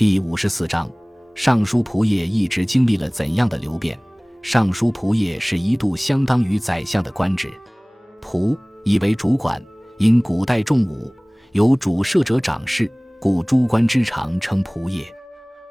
第五十四章，尚书仆射一直经历了怎样的流变？尚书仆射是一度相当于宰相的官职，仆以为主管，因古代重武，有主射者掌事，故诸官之长称仆射。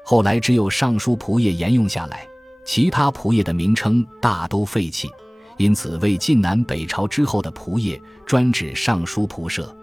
后来只有尚书仆射沿用下来，其他仆射的名称大都废弃。因此，魏晋南北朝之后的仆射专指尚书仆射。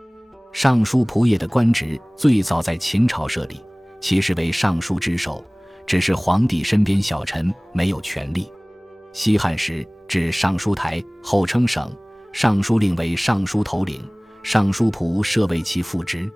尚书仆射的官职最早在秦朝设立，其实为尚书之首，只是皇帝身边小臣没有权力。西汉时置尚书台，后称省，尚书令为尚书头领，尚书仆设为其副职。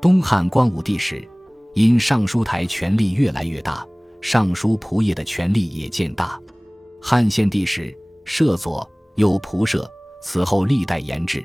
东汉光武帝时，因尚书台权力越来越大，尚书仆射的权力也渐大。汉献帝时。设左右仆射，此后历代沿置。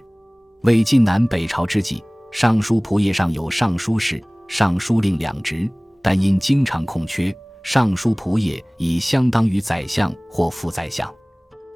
魏晋南北朝之际，尚书仆射上有尚书事、尚书令两职，但因经常空缺，尚书仆射已相当于宰相或副宰相。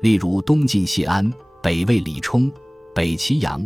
例如东晋谢安、北魏李冲、北齐杨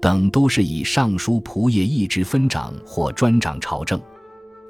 等，都是以尚书仆射一职分掌或专掌朝政。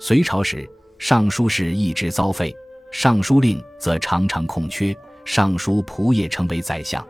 隋朝时，尚书事一直遭废，尚书令则常常空缺。尚书仆射成为宰相。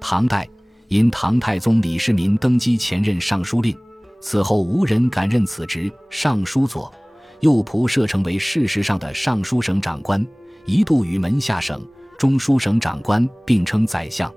唐代因唐太宗李世民登基前任尚书令，此后无人敢任此职。尚书左右仆射成为事实上的尚书省长官，一度与门下省、中书省长官并称宰相。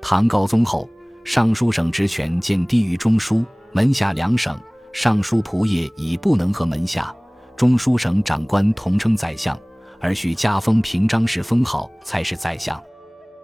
唐高宗后，尚书省职权渐低于中书、门下两省，尚书仆射已不能和门下、中书省长官同称宰相。而需加封平章事封号才是宰相。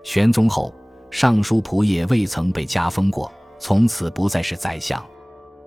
玄宗后，尚书仆射未曾被加封过，从此不再是宰相。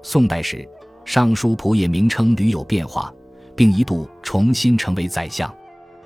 宋代时，尚书仆也名称屡有变化，并一度重新成为宰相。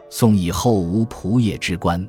宋以后无仆也之官。